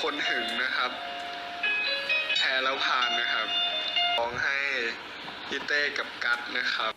คนหึงนะครับ แพ้แล้วผ่านนะครับร้องให้พี่เต้กับกัดนะครับ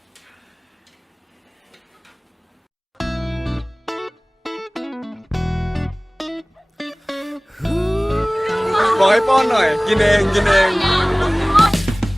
บอกให้ป้อนหน่อย กินเองกินเอง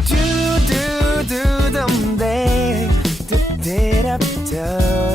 Do do do dum day do day up do do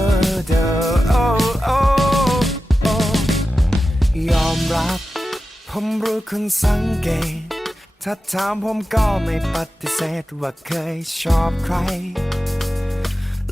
ผมรู้คุณสังเกต ถ้าถามผมก็ไม่ปฏิเสธว่าเคยชอบใคร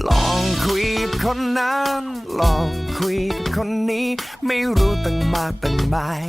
ลองคุยคนนั้น ลองคุยคนนี้ ไม่รู้ตั้งมากตั้งมาย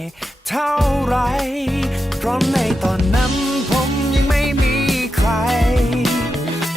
เท่าไร เพราะในตอนนั้นผมยังไม่มีใคร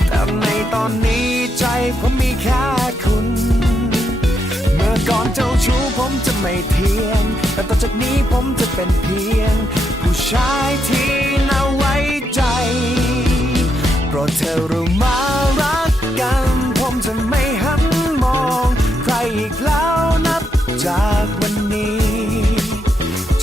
แต่ในตอนนี้ใจผมมีแค่คุณ เมื่อก่อนเจ้าชู้ผมจะไม่ทียง เป็นเพียง ผู้ชายที่น่าไว้ใจ โปรดเธอรู้มารักกัน ผมจะไม่หันมอง ใครอีกแล้วนับจากวันนี้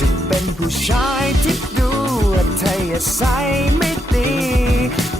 จะเป็นผู้ชายที่ดูอัธยาศัยไม่ดี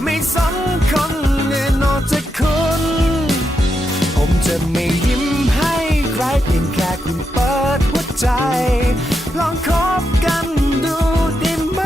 ไม่สนคนอื่นนอกจากคุณ ผมจะไม่ยิ้มให้ใครเพียงแค่คุณเปิดหัวใจ ลองคบกันดูได้ไหม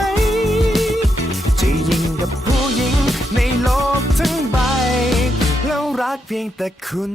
จะยิงกับผู้หญิงในโลกทั้งใบ แล้วรักเพียงแต่คุณ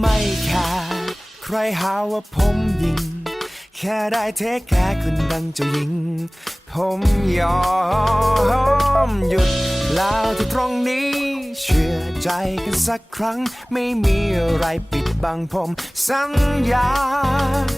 ไม่แค่ใครหาว่าผมยิง แค่ได้เทคแค่คุณดังเจ้าหญิง ผมยอมหยุดแล้วที่ตรงนี้ ใจกันสักครั้ง ไม่มีอะไรปิดบังผม สัญญา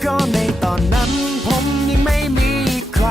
ก็ในตอนนั้นผมยังไม่มีใคร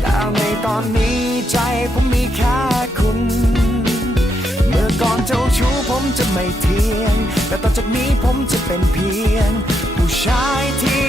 แต่ในตอนนี้ใจผมมีแค่คุณ เมื่อก่อนเจ้าชู้ผมจะไม่เทียง แต่ต่อจากนี้ผมจะเป็นเพียง ผู้ชายที่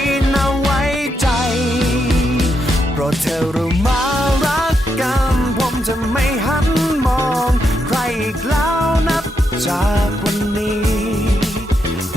จากวันนี้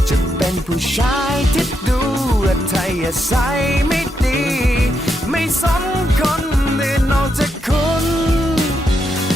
จะเป็นผู้ชายที่ดูอัธยาศัยไม่ดี ไม่สมคนอื่นนอกจากคุณ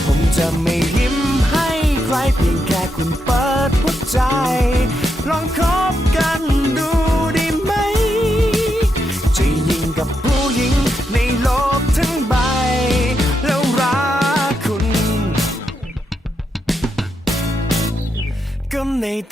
ผมจะไม่ยิ้มให้ใครเพียงแค่คุณเปิดหัวใจ ลองค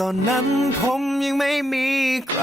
ตอนนั้นผมยังไม่มีใคร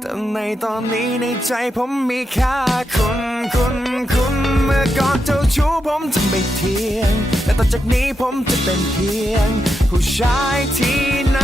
แต่ในตอนนี้ในใจผมมีแค่คุณคุณคุณเมื่อก่อนเจ้าชู้ผมจะไม่เทียง แต่ต่อจากนี้ผมจะเป็นเพียง ผู้ชายที่น่า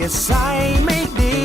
ยาศัยไม่ดี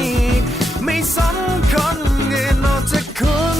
ไม่สนคนอื่นนอกจากคุณ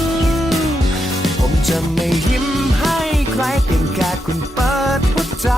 ผมจะไม่ยิ้มให้ใครเพียงแค่คุณเปิดหัวใจ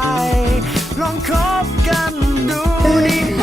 ลองคบกันดูดีไหม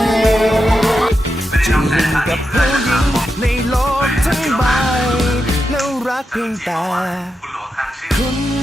จะยิงกับผู้หญิงในโลกทั้งใบ แล้วรักเพียงแต่คุณ